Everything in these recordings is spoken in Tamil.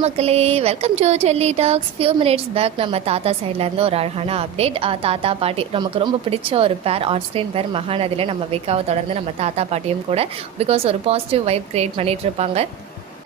மக்களே welcome to Delhi talks few minutes back நம்ம தாத்தா சைட்லேருந்து ஒரு அழகான அப்டேட் தாத்தா பாட்டி நமக்கு ரொம்ப பிடிச்ச ஒரு பேர் ஆன் ஸ்க்ரீன் பேர் மகாநதியில் நம்ம விக்காவை தொடர்ந்து நம்ம தாத்தா பாட்டியும் கூட பிகாஸ் ஒரு பாசிட்டிவ் வைப் க்ரியேட் பண்ணிகிட்டு இருப்பாங்க.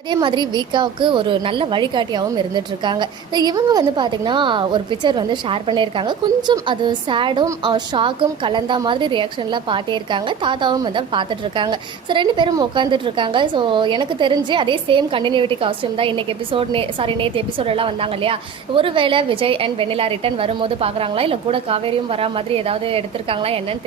அதே மாதிரி வீக்காவுக்கு ஒரு நல்ல வழிகாட்டியாகவும் இருந்துட்டு இருக்காங்க இவங்க வந்து பார்த்திங்கன்னா ஒரு பிக்சர் வந்து ஷேர் பண்ணியிருக்காங்க. கொஞ்சம் அது சேடும் ஷாக்கும் கலந்த மாதிரி ரியாக்ஷனில் பாட்டியிருக்காங்க. தாத்தாவும் வந்து பார்த்துட்டு இருக்காங்க ஸோ ரெண்டு பேரும் உட்காந்துட்டு இருக்காங்க ஸோ எனக்கு தெரிஞ்சு அதே சேம் கண்டினியூட்டி காஸ்டியூம் தான் இன்றைக்கி எபிசோட் நே சாரி நேற்று எபிசோட் எல்லாம் வந்தாங்க இல்லையா? ஒருவேளை விஜய் அண்ட் வெண்ணிலா ரிட்டன் வரும்போது பார்க்குறாங்களா? இல்லை கூட காவேரியும் வரா மாதிரி ஏதாவது எடுத்திருக்காங்களா என்னன்னு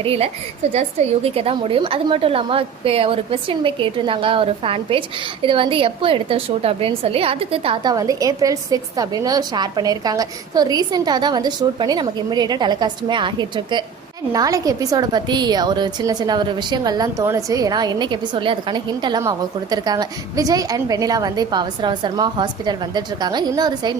தெரியல. ஸோ ஜஸ்ட் யூகிக்க தான் முடியும். அது மட்டும் இல்லாமல் ஒரு கொஸ்டின் போய் கேட்டிருந்தாங்க ஒரு ஃபேன் பேஜ் இது வந்து எப்போ எடுத்த ஷூட் அப்படின்னு சொல்லி அதுக்கு தாத்தா வந்து ஏப்ரல் சிக்ஸ்த் அப்படின்னு ஷேர் பண்ணியிருக்காங்க. ஸோ ரீசெண்டாக தான் வந்து ஷூட் பண்ணி நமக்கு இமீடியட்டாக டெலிகாஸ்ட்டுமே ஆகிட்டு இருக்கு. நாளைக்கு எபிசோடை பற்றி ஒரு சின்ன சின்ன ஒரு விஷயங்கள்லாம் தோணுச்சு. ஏன்னா இன்னைக்கு எபிசோட்லேயே அதுக்கான ஹிண்ட் எல்லாம் அவங்க கொடுத்துருக்காங்க. விஜய் அண்ட் வெண்ணிலா வந்து இப்போ அவசர அவசரமாக ஹாஸ்பிட்டல் வந்துட்டு இருக்காங்க. இன்னொரு சைடு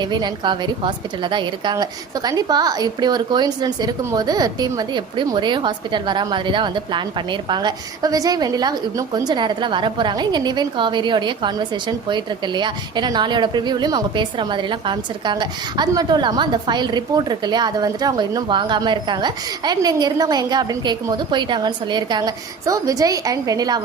நிவின் அண்ட் காவேரி ஹாஸ்பிட்டலில் தான் இருக்காங்க. ஸோ கண்டிப்பாக இப்படி ஒரு கோயின்சிடன்ஸ் இருக்கும்போது டீம் வந்து எப்படியும் ஒரே ஹாஸ்பிட்டல் வரா மாதிரி தான் வந்து பிளான் பண்ணியிருப்பாங்க. இப்போ விஜய் வெண்ணிலா இன்னும் கொஞ்ச நேரத்தில் வர போகிறாங்க இங்கே நிவின் காவேரியோடைய கான்வர்சேஷன் போயிட்டு இருக்கு இல்லையா? ஏன்னா நாளையோட ப்ரிவியூலையும் அவங்க பேசுகிற மாதிரிலாம் காமிச்சிருக்காங்க. அது மட்டும் இல்லாமல் அந்த ஃபைல் ரிப்போர்ட் இருக்கு இல்லையா? அதை வந்துட்டு அவங்க இன்னும் வாங்காமல் இருக்காங்க. அண்ட் இங்கே இருந்தவங்க எங்கே அப்படின்னு கேட்கும்போது போயிட்டாங்கன்னு சொல்லியிருக்காங்க. ஸோ விஜய் அண்ட் வெண்ணிலா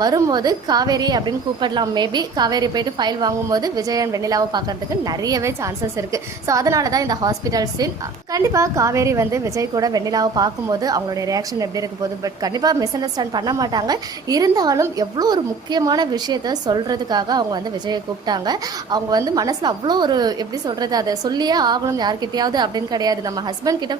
வரும்போது காவேரி அப்படின்னு கூப்பிடலாம். மேபி காவேரி போயிட்டு ஃபைல் வாங்கும்போது விஜய் அண்ட் வெண்ணிலாவை பார்க்கறதுக்கு நிறையவே சான்சஸ் இருக்குது ஸோ அதனால தான் இந்த ஹாஸ்பிட்டல் சீன் கண்டிப்பாக காவேரி வந்து விஜய் கூட வெண்ணிலாவை பார்க்கும்போது அவங்களுடைய ரியாக்ஷன் எப்படி இருக்கும் போது பட் கண்டிப்பாக மிஸ் அண்டர்ஸ்டாண்ட் பண்ண மாட்டாங்க. இருந்தாலும் எவ்வளோ ஒரு முக்கியமான விஷயத்த சொல்கிறதுக்காக அவங்க வந்து விஜயை கூப்பிட்டாங்க. அவங்க வந்து மனசில் அவ்வளோ ஒரு எப்படி சொல்கிறது அதை சொல்லியே ஆகணும் யார்கிட்டயாவது அப்படின்னு கிடையாது. நம்ம ஹஸ்பண்ட் கிட்ட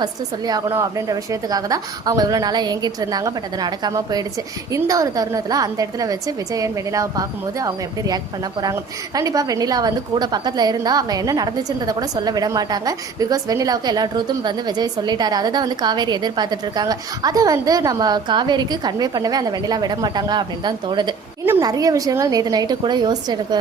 ஃபஸ்ட்டு சொல்லி ஆகணும் அப்படின்ற விஷயத்துக்காக தான் அவங்க இவ்வளோ நாளாக ஏங்கிட்டு இருந்தாங்க பட் அது நடக்காமல் போயிடுச்சு. இந்த ஒரு தருணத்தில் அந்த இடத்துல வச்சு விஜய் வெண்ணிலாவை பார்க்கும்போது அவங்க எப்படி ரியாக்ட் பண்ண போகிறாங்க கண்டிப்பாக வெண்ணிலா வந்து கூட பக்கத்தில் இருந்தால் அவங்க என்ன நடந்துச்சுன்றதை கூட சொல்ல விட மாட்டாங்க. பிகாஸ் வெண்ணிலாவுக்கு எல்லா ட்ரூத்தும் வந்து விஜய் சொல்லிட்டாரு. அதை தான் வந்து காவேரி எதிர்பார்த்துட்டு இருக்காங்க. அதை வந்து நம்ம காவேரிக்கு கன்வே பண்ணவே அந்த வெண்ணிலா விட மாட்டாங்க அப்படின்னு தான் தோணுது. இன்னும் நிறைய விஷயங்கள் நேற்று நைட்டு கூட யோசிச்சு எனக்கு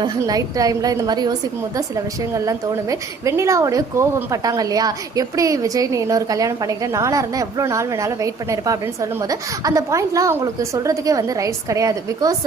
நைட் டைமில் இந்த மாதிரி யோசிக்கும் போது தான் சில விஷயங்கள்லாம் தோணுமே வெண்ணிலாவுடைய கோபம் பட்டாங்க இல்லையா? எப்படி விஜய் நீ இன்னொரு கல்யாணம் பண்ணிக்கிட்டேன் நாளாக இருந்தால் எவ்வளோ நாள் வேணாலும் வெயிட் பண்ணியிருப்பா அப்படின்னு சொல்லும்போது அந்த பாயிண்ட்லாம் அவங்களுக்கு சொல்கிறதுக்கே வந்து ரைட்ஸ் கிடையாது. பிகாஸ்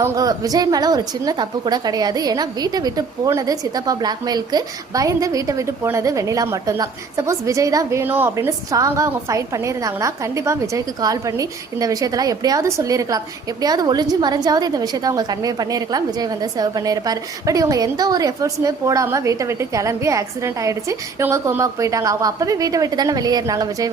அவங்க விஜய் மேலே ஒரு சின்ன தப்பு கூட கிடையாது. ஏன்னா வீட்டை விட்டு போனது சித்தப்பா பிளாக்மெயிலுக்கு பயந்து வீட்டை விட்டு போனது வெண்ணிலா மட்டும்தான். சப்போஸ் விஜய் தான் வேணும் அப்படின்னு ஸ்ட்ராங்காக அவங்க ஃபைட் பண்ணியிருந்தாங்கன்னா கண்டிப்பாக விஜய்க்கு கால் பண்ணி இந்த விஷயத்தெல்லாம் எப்படியாவது சொல்லியிருக்கலாம். எப்படியாவது ஒளிஞ்சு மறைஞ்சாவது இந்த விஷயத்தை அவங்க கன்வே பண்ணியிருக்கலாம். விஜய் வந்து சர்வ் பண்ணியிருப்பார். பட் இவங்க எந்த ஒரு எஃபர்ட்ஸுமே போடாமல் வீட்டை விட்டு கிளம்பி ஆக்சிடென்ட் ஆகிடுச்சு இவங்க கோமாக்கு போயிட்டாங்க. அவங்க அப்பவே வீட்டை விட்டு தானே வெளியேறினாங்க. விஜய்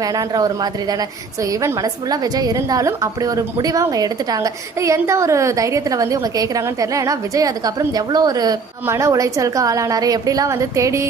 வேணான்ற ஒரு மாதிரி தானே. ஸோ ஸோ ஈவன் மனசு ஃபுல்லாக விஜய் இருந்தாலும் அப்படி ஒரு முடிவை அவங்க எடுத்துட்டாங்க. எந்த ஒரு தைரியத்தில் வந்து இவங்க கேட்குறாங்கன்னு தெரியல. ஏன்னா விஜய் அதுக்கப்புறம் எவ்வளோ ஒரு மன உளைச்சலுக்கு ஆளானாரு. எப்படிலாம் வந்து தேடி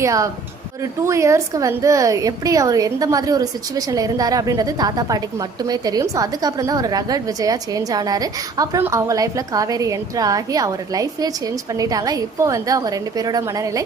ஒரு டூ இயர்ஸ்க்கு வந்து எப்படி அவர் எந்த மாதிரி ஒரு சுச்சுவேஷனில் இருந்தார் அப்படின்றது தாத்தா பாட்டிக்கு மட்டுமே தெரியும். ஸோ அதுக்கப்புறம் தான் ஒரு ரகட் விஜயா சேஞ்ச் ஆனார். அப்புறம் அவங்க லைஃப்பில் காவேரி என்ட்ரு ஆகி அவர் லைஃபே சேஞ்ச் பண்ணிட்டாங்க. இப்போ வந்து அவங்க ரெண்டு பேரோட மனநிலை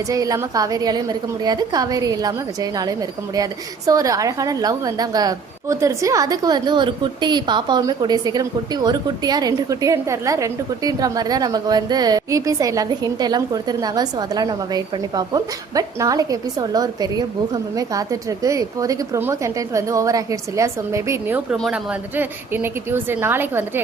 விஜய் இல்லாமல் காவேரியாலையும் இருக்க முடியாது. காவேரி இல்லாமல் விஜயினாலையும் இருக்க முடியாது. ஸோ ஒரு அழகான லவ் வந்து அங்கே பூத்துருச்சு அதுக்கு வந்து ஒரு குட்டி பாப்பாவுமே கூடிய சீக்கிரம் குட்டி ஒரு குட்டியா ரெண்டு குட்டியான்னு தெரில ரெண்டு குட்டின்ற மாதிரி தான் நமக்கு வந்து இபி சைட்ல இருந்து ஹிண்ட் எல்லாம் கொடுத்துருந்தாங்க. ஸோ அதெல்லாம் நம்ம வெயிட் பண்ணி பார்ப்போம். பட் நாளைக்கு எபிசோட்ல ஒரு பெரிய பூகம்பமே காத்துட்டு இருக்கு இப்போதைக்கு ப்ரோமோ கண்டென்ட் வந்து ஓவர் ஆகிடுச்சு இல்லையா? ஸோ மேபி நியூ ப்ரோமோ நம்ம வந்துட்டு இன்னைக்கு டியூஸ்டே நாளைக்கு வந்துட்டு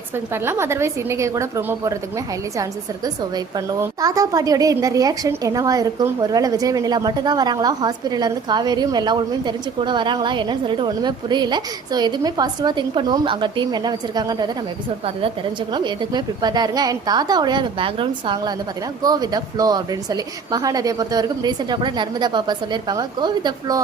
எக்ஸ்பெக்ட் பண்ணலாம். அதர்வைஸ் இன்னைக்கு கூட ப்ரோமோ போடுறதுக்குமே ஹைலி சான்சஸ் இருக்கு. ஸோ வெயிட் பண்ணுவோம். தாத்தா பாட்டியோட இந்த ரியாக்ஷன் என்னவா இருக்கும்? ஒருவேளை விஜய் வெண்ணிலா மட்டும் தான் வராங்களா ஹாஸ்பிட்டல்ல இருந்து காவேரியும் எல்லா உண்மையும் தெரிஞ்சு கூட வராங்களா? என்னன்னு சொல்லிட்டு ஒண்ணுமே புரியல. ஸோ எதுவுமே பாசிட்டிவாக திங்க் பண்ணுவோம். அங்கே டீம் என்ன வச்சிருக்காங்கன்றதை நம்ம எபிசோட் பார்த்து தான் தெரிஞ்சுக்கணும். எதுக்குமே ப்ரிப்பேர்டாக இருங்க. அண்ட் தாத்தாவுடைய அந்த பேக்ரவுண்ட் சாங்கில் வந்து பார்த்தீங்கன்னா கோ வித் த ஃப்ளோ அப்படின்னு சொல்லி மகாநதியை பொறுத்த வரைக்கும் ரீசெண்டாக கூட நர்மதா பாப்பா சொல்லியிருப்பாங்க. கோ வித் த ஃப்ளோ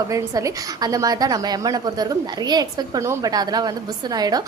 அப்படின்னு சொல்லி அந்த மாதிரி தான் நம்ம எம்மனை பொறுத்த வரைக்கும் நிறைய எக்ஸ்பெக்ட் பண்ணுவோம். பட் அதெல்லாம் வந்து புஸ்ஸுன்னு ஆகிடும்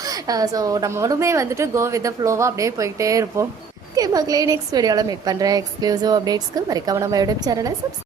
ஸோ uh, நம்ம வந்துட்டு கோ வித் த ஃப்ளோவாக அப்படியே போயிட்டே இருப்போம். ஓகே மக்களே நெக்ஸ்ட் வீடியோவில் மீட் பண்ணுறேன் எக்ஸ்க்ளூசிவ் அப்டேட்ஸ்க்கு மறக்காம நம்ம யூடியூப் சேனலை சப்ஸ்கிரைப்